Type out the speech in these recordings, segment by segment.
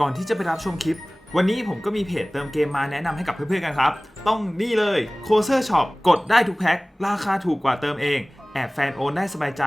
ก่อนที่จะไปรับชมคลิป วันนี้ผมก็มีเพจเติมเกมมาแนะนำให้กับเพื่อนๆกันครับ ต้องนี่เลย c o s e r Shop กดได้ทุกแพ็ค ราคาถูกกว่าเติมเอง แอบแฟนโอนได้สบายใจ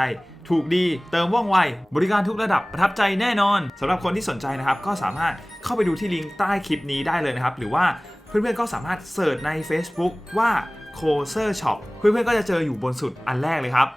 ถูกดีเติมว่องไว บริการทุกระดับประทับใจแน่นอนสำหรับคนที่สนใจนะครับ ก็สามารถเข้าไปดูที่ลิงก์ใต้คลิปนี้ได้เลยนะครับ หรือว่าเพื่อนๆก็สามารถเสิร์ชใน Facebook ว่า c o s e r Shop เพื่อนๆก็จะเจออยู่บนสุดอันแรกเลยครับ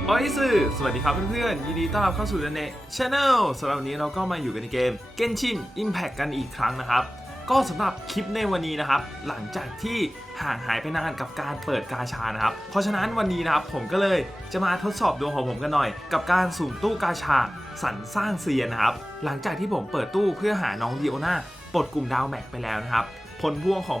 โอ้ยสื่อสวัสดีครับเพื่อนๆ ยินดีต้อนรับเข้าสู่เน่ชแนลสำหรับวันนี้เราก็มาอยู่กันในเกม Genshin Impact กันอีกครั้งนะครับ ก็สำหรับคลิปในวันนี้นะครับ หลังจากที่ห่างหายไปนานกับการเปิดกาชานะครับ เพราะฉะนั้นวันนี้นะครับผมก็เลยจะมาทดสอบดวงของผมกันหน่อย กับการสุ่มตู้กาชาสรรสร้างเซียนนะครับ หลังจากที่ผมเปิดตู้เพื่อหาน้องดิโอนาปลดกลุ่มดาวแม็กไปแล้วนะครับ ผลพวงของ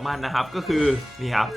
มันนะครับก็คือนี่ครับ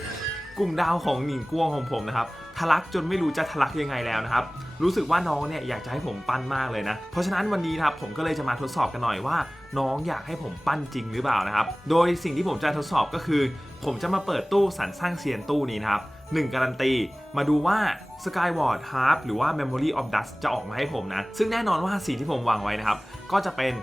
กลุ่มดาวของหนิงกวงของผมนะครับ ทะลักจนไม่รู้จะทะลักยังไงแล้วนะครับ รู้สึกว่าน้องเนี่ยอยากจะให้ผมปั้นมากเลยนะ เพราะฉะนั้นวันนี้นะครับผมก็เลยจะมาทดสอบกันหน่อยว่า น้องอยากให้ผมปั้นจริงหรือเปล่านะครับ โดยสิ่งที่ผมจะทดสอบก็คือ ผมจะมาเปิดตู้สรรสร้างเซียนตู้นี้นะครับหนึ่งการันตี มาดูว่า Skyward Harp หรือว่า Memory of Dust จะออกมาให้ผมนะ ซึ่งแน่นอนว่าสีที่ผมวางไว้นะครับ ก็จะเป็น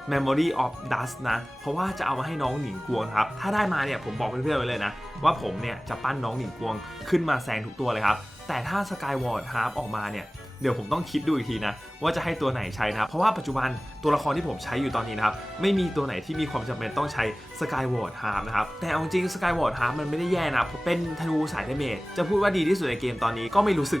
Memory of Dust นะ เพราะว่าจะเอามาให้น้องหนิงกวงครับ ถ้าได้มาเนี่ยผมบอกเพื่อนๆไว้เลยนะ ว่าผมเนี่ยจะปั้นน้องหนิงกวงขึ้นมาแซงทุกตัวเลยครับ แต่ถ้า Skyward Harp ออกมาเนี่ย เดี๋ยวผมต้องคิดดูอีกทีนะ ว่าจะให้ตัวไหนใช้นะเพราะว่าปัจจุบันตัวละครที่ผมใช้อยู่ตอนนี้นะครับไม่มีตัวไหนที่มีความจำเป็นต้องใช้ Skyward Harp นะครับแต่เอาจริง Skyward Harp มันไม่ได้แย่นะเป็นธนูสายเดเมจจะพูดว่าดีที่สุดในเกมตอนนี้ก็ไม่รู้สึก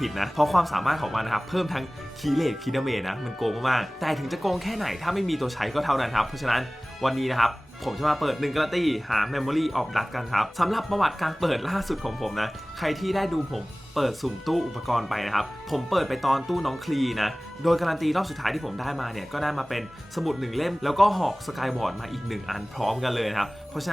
ผิดนะเพราะความสามารถของมันนะครับเพิ่มทั้งคีเลตคีดเมจนะมันโกงมากๆแต่ถึงจะโกงแค่ไหนถ้าไม่มีตัวใช้ก็เท่านั้นครับเพราะฉะนั้นวันนี้นะครับผมจะมาเปิด1กระตี้หา Memory of Dust กันครับสำหรับประวัติการเปิดล่าสุดของผมนะ ใครที่ได้ดูผม เปิดสุ่มตู้อุปกรณ์ไปนะครับ ผมเปิดไปตอนตู้น้องคลีนะ โดยการันตีรอบสุดท้ายที่ผมได้มาเนี่ย ก็ได้มาเป็นสมุด 1 เล่ม แล้วก็หอกสกายบอร์ดมาอีก 1 อันพร้อมกันเลยนะครับ เพราะฉะ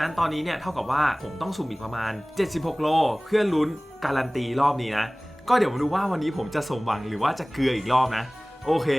นั้นตอนนี้เนี่ยเท่ากับว่าผมต้องสุ่มอีกประมาณ 76 โล เพื่อลุ้นการันตีรอบนี้นะ ก็เดี๋ยวมาดูว่าวันนี้ผมจะสมหวังหรือว่าจะเกลืออีกรอบนะ โอเค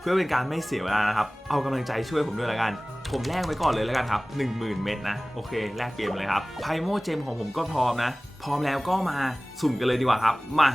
เพื่อเป็นการไม่เสียเวลานะครับ เอากำลังใจช่วยผมด้วยแล้วกัน ผมแลกไว้ก่อนเลยแล้วกันครับ 10,000 เม็ดนะ โอเค แลกเกมเลยครับ ไพโมเจมของผมก็พร้อมนะ พร้อมแล้วก็มาสุ่มกันเลยดีกว่าครับ มา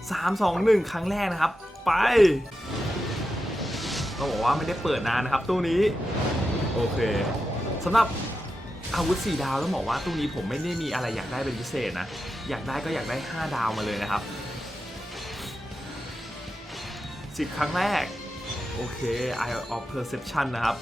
3 2 1 ครั้งแรกนะครับ ไปต้องบอกว่าไม่ได้เปิดนานนะครับตู้นี้ โอเคสำหรับอาวุธ 4 ดาวต้องบอกว่าตู้นี้ผมไม่ได้มีอะไรอยากได้เป็นพิเศษนะ อยากได้ก็อยากได้ 5 ดาวมาเลยนะครับ10ครั้งแรก โอเค Eye of Perception นะครับ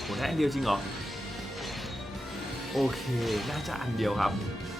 โหได้อันเดียวจริงเหรอ โอเค น่าจะอันเดียวครับ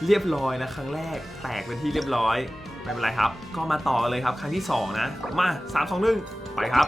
เรียบร้อยนะ ครั้งแรกแตกเป็นที่เรียบร้อย ไม่เป็นไรครับ ก็มาต่อเลยครับ ครั้งที่ 2 นะ มา 3 2 1 ไปครับ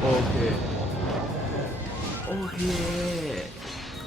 โอเค โอเค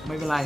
ไม่เป็นไร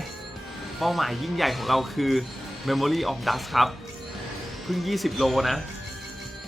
เป้าหมายยิ่งใหญ่ของเราคือ Memory of Dust ครับ เพิ่ง 20 โลนะ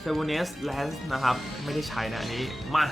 f a v o n e s Lance นะครับ ไม่ได้ใช้นะอันนี้ มา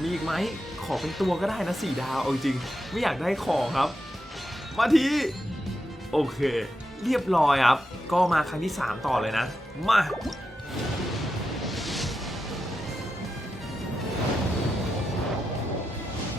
มีอีกไหม ขอเป็นตัวก็ได้นะ4ดาว เอาจริง ไม่อยากได้ของครับ มาที โอเค เรียบร้อยครับ ก็มาครั้งที่ 3 ต่อเลยนะ มา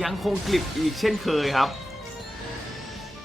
ยังคงกลิบอีกเช่นเคยครับ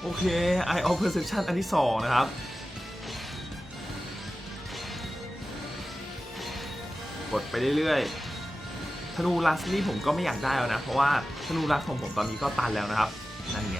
โอเค Eye of Perception อันที่ 2 นะครับ กดไปเรื่อยๆ ธนูลัสนี่ผมก็ไม่อยากได้แล้วนะ เพราะว่าธนูลัสของผมตอนนี้ก็ตันแล้วนะครับ นั่นไง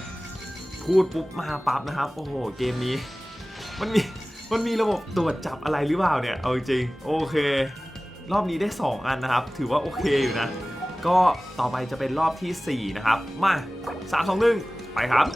พูดปุ๊บมาปั๊บนะครับ โอ้โห เกมนี้ มันมี มันมีระบบตรวจจับอะไรหรือเปล่าเนี่ย เอาจริง โอเค รอบนี้ได้ 2 อันนะครับ ถือว่าโอเคอยู่นะ ก็ต่อไปจะเป็นรอบทีสี่4 นะครับ มา 3 2 1 ไปครับ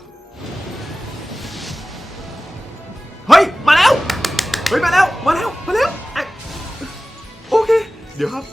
ฮ้ยมาแล้วมาแล้วมาแล้วโอเค เดี๋ยวครับ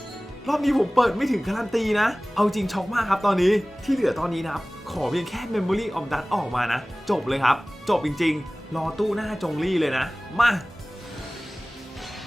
รอบนี้ผมเปิดไม่ถึงการันตีนะ เอาจริงช็อกมากครับตอนนี้ที่เหลือตอนนี้นะครับ ขอเพียงแค่ Memory of Dust ออกมานะ จบเลยครับ จบจริง ๆ รอตู้หน้าจงลี่เลยนะ มา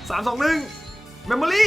3 2 1 Memory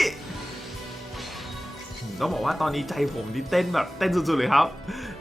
ต้องบอกว่าตอนนี้ใจผมนี่เต้นแบบเต้นสุด ๆ เลยครับ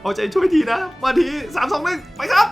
เอาใจช่วยทีนะ มาทีสามสองหนึ่งไปครั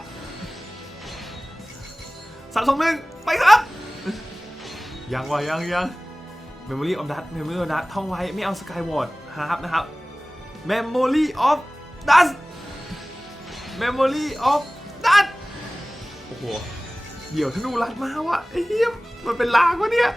บ ยังวะยังยังเมมโมรี่ออฟดัสเมมโมรี่ออฟดัสท่องไว้ไม่เอาสกายวอร์ดฮาร์ปนะครับเมมโมรี่ออฟดัสเมมโมรี่ออฟดัสโอ้โหเดี๋ยวธนูรัดมาวะไอเฮียมันเป็นลางวะเนี่ย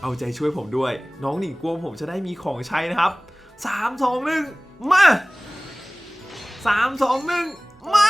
เอาใจช่วยผมด้วย น้องหนิงกลัวผมจะได้มีของใช้นะครับสามสองหนึ่งมาสามสองหนึ่งมา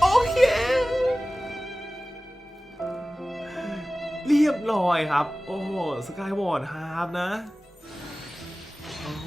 โอเค รียบร้อยครับ โอ้โหสกายวอร์ดฮาร์ฟนะ โอ้โห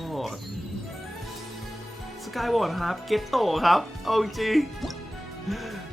สกายวอร์ดฮาร์ฟเกตโตครับเอาจริง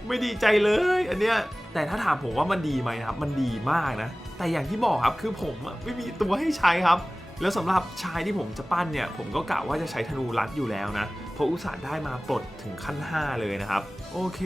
ไม่ดีใจเลยอันเนี้ยแต่ถ้าถามผมว่ามันดีไหมนะครับ มันดีมากนะ แต่อย่างที่บอกครับคือผมไม่มีตัวให้ใช้ครับ แล้วสำหรับชายที่ผมจะปั้นเนี่ย ผมก็กะว่าจะใช้ธนูรัดอยู่แล้วนะ เพราะอุตส่าห์ได้มาปลดถึงขั้น 5 เลยนะครับ โอเค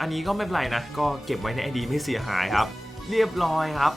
อันนี้ก็ไม่เป็นไรนะ ก็เก็บไว้ในไอดีไม่เสียหายครับ เรียบร้อยครับ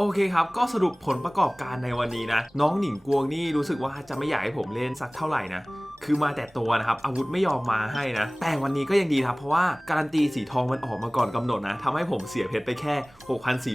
โอเคครับ ก็สรุปผลประกอบการในวันนี้นะ น้องหนิงกวงนี่รู้สึกว่าจะไม่อยากให้ผมเล่นสักเท่าไหร่นะคือมาแต่ตัวนะครับ อาวุธไม่ยอมมาให้นะ แต่วันนี้ก็ยังดีครับ เพราะว่าการันตีสีทองมันออกมาก่อนกำหนดนะทำให้ผมเสียเพชรไปแค่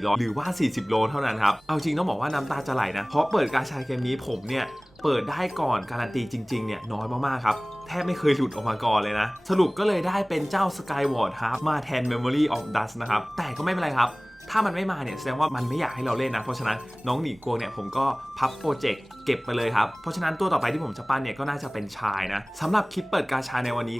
6,400 หรือว่า 40 โลเท่านั้นครับ เอาจริงต้องบอกว่าน้ำตาจะไหลนะ เพราะเปิดกาชาเกมนี้ผมเนี่ย เปิดได้ก่อนการันตีจริง ๆ เนี่ย น้อยมาก ๆ ครับแทบไม่เคยหลุดออกมาก่อนเลยนะ สรุปก็เลยได้เป็นเจ้า Skyward ครับมาแทน Memory of Dust นะครับแต่ก็ไม่เป็นไรครับ ถ้ามันไม่มาเนี่ยแสดงว่ามันไม่อยากให้เราเล่นนะ เพราะฉะนั้นน้องหนีโกวงเนี่ยผมก็พับโปรเจกต์เก็บไปเลยครับ เพราะฉะนั้นตัวต่อไปที่ผมจะปั้นเนี่ยก็น่าจะเป็นชายนะสำหรับคลิปเปิดกาชาในวันนี้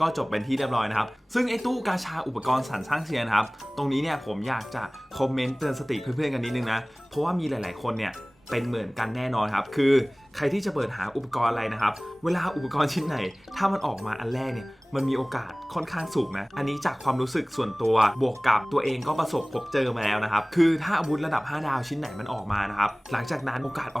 ก็จบเป็นที่เรียบร้อยนะครับ ซึ่งไอ้ตู้กาชาอุปกรณ์สรรสร้างเซียนครับ ตรงนี้เนี่ยผมอยากจะคอมเมนต์เตือนสติเพื่อนๆกันนิดนึงนะ เพราะว่ามีหลาย ๆ คนเนี่ยเป็นเหมือนกันแน่นอนครับ คือใครที่จะเปิดหาอุปกรณ์อะไรนะครับ เวลาอุปกรณ์ชิ้นไหน ถ้ามันออกมาอันแรกเนี่ย มันมีโอกาสค่อนข้างสูงนะ อันนี้จากความรู้สึกส่วนตัวบวกกับตัวเองก็ประสบพบเจอมาแล้วนะครับ คือถ้าอาวุธระดับ 5 ดาวชิ้นไหนมันออกมานะครับ หลังจากนั้นโอกาสอ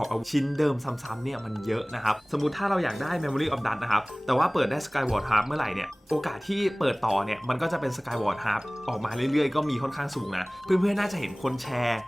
อกอาวุธชิ้นเดิมซ้ำๆเนี่ยมันเยอะนะครับ สมมติถ้าเราอยากได้ Memory of Dust นะครับ แต่ว่าเปิดได้ Skyward Harp เมื่อไหร่เนี่ย โอกาสที่เปิดต่อเนี่ยมันก็จะเป็น Skyward Harp ออกมาเรื่อยๆ ก็มีค่อนข้างสูงนะ เพื่อนๆน่าจะเห็นคนแชร์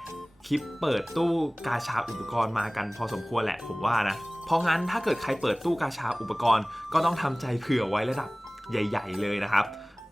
คลิปเปิดตู้กาชาอุปกรณ์มากันพอสมควรแหละผมว่านะ เพราะงั้นถ้าเกิดใครเปิดตู้กาชาอุปกรณ์ ก็ต้องทำใจเผื่อไว้ระดับ ใหญ่ ๆ เลยนะครับ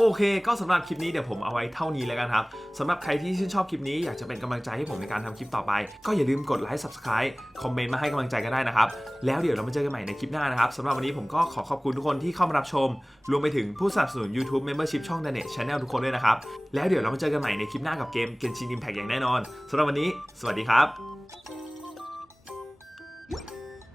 โอเค ก็สำหรับคลิปนี้เดี๋ยวผมเอาไว้เท่านี้แล้วกันครับสำหรับใครที่ชื่นชอบคลิปนี้อยากจะเป็นกำลังใจให้ผมในการทำคลิปต่อไป ก็อย่าลืมกดไลค์ subscribe คอมเมนต์มาให้กำลังใจกันได้นะครับ แล้วเดี๋ยวเรามาเจอกันใหม่ในคลิปหน้านะครับสำหรับวันนี้ผมก็ขอขอบคุณทุกคนที่เข้ามารับชม รวมไปถึงผู้สนับสนุน YouTube Membership ช่อง d a n e t Channel ทุกคนด้วยนะครับ แล้วเดี๋ยวเรามาเจอกันใหม่ในคลิปหน้ากับเกม Genshin Impact อย่างแน่นอนสำหรับวันนี้ สวัสดีครับ